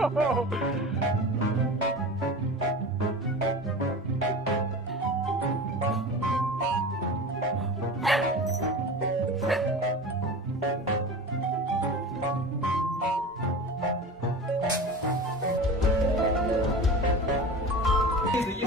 一直意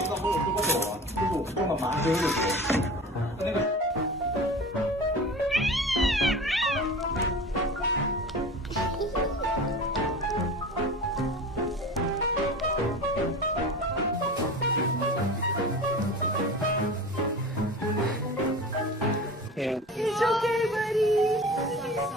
Yeah. It's okay, buddy.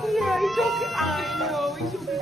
Yeah, it's okay. I know, it's okay.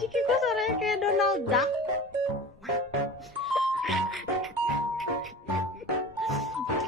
Ciki kok suaranya kayak Donald Duck?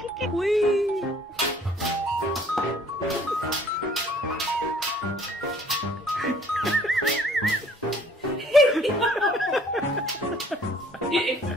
Ciki, wih. Yeah.